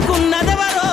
అడ్డుకున్నదెవరో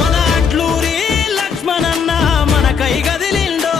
మన అట్లూరి లక్ష్మణన్న మన కై గదిలిండో.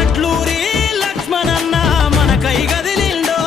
అట్లూరి లక్ష్మణన్న మన కై గదిలిండో.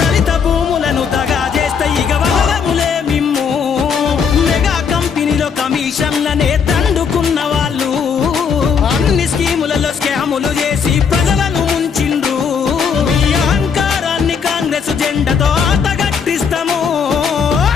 దళిత భూములను దగా చేస్తే ఇక వదలములే మిమ్ము. మెగా కంపెనీలో కమిషన్లనే దండుకున్న వాళ్ళు. అన్ని స్కీములలో మోసములు చేసి ప్రజలను ఉంచిండ్రు మీ అహంకారాన్ని కాంగ్రెస్ జెండతో ఆతగట్టిస్తాము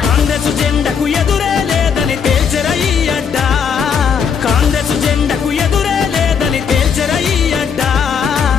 కాంగ్రెస్ జెండకు ఎదురే లేదని తేల్చరయ్యడ్డ కాంగ్రెస్ జెండకు ఎదురే లేదని తేల్చరయ్యడ్డ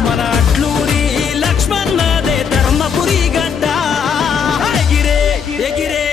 మన అట్లూరి లక్ష్మణదే ధర్మపురి గడ్డ. ఎగిరే ఎగిరే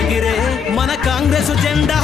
ఎగిరే మన కాంగ్రెస్ జెండా